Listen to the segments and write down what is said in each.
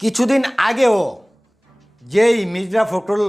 কিছুদিন আগেও যেই মির্জা ফখরুল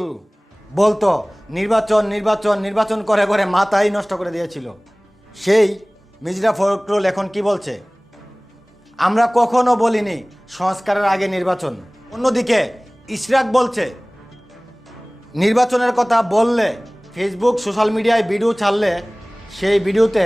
বলতো, নির্বাচন নির্বাচন নির্বাচন করে করে মাথাই নষ্ট করে দিয়েছিল, সেই মির্জা ফখরুল এখন কি বলছে? আমরা কখনো বলিনি সংস্কারের আগে নির্বাচন। অন্যদিকে ইশরাক বলছে, নির্বাচনের কথা বললে ফেসবুক, সোশ্যাল মিডিয়ায় ভিডিও ছাড়লে সেই ভিডিওতে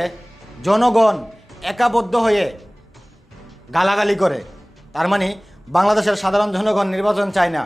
জনগণ একাবদ্ধ হয়ে গালাগালি করে। তার মানে বাংলাদেশের সাধারণ জনগণ নির্বাচন চায় না।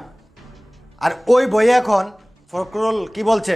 আর ওই বইয়ে এখন ফখরুল কি বলছে?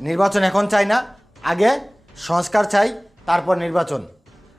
নির্বাচন এখন চাই না, আগে সংস্কার চাই, তারপর নির্বাচন।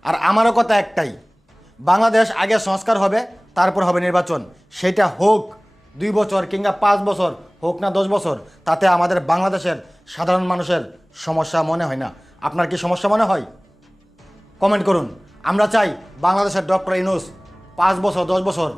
আর আমারও কথা একটাই, বাংলাদেশ আগে সংস্কার হবে, তারপর হবে নির্বাচন। সেটা হোক দুই বছর কিংবা পাঁচ বছর, হোক না দশ বছর, তাতে আমাদের বাংলাদেশের সাধারণ মানুষের সমস্যা মনে হয় না। আপনার কি সমস্যা মনে হয়? কমেন্ট করুন। আমরা চাই বাংলাদেশের ডক্টর ইনুস পাঁচ বছর, দশ বছর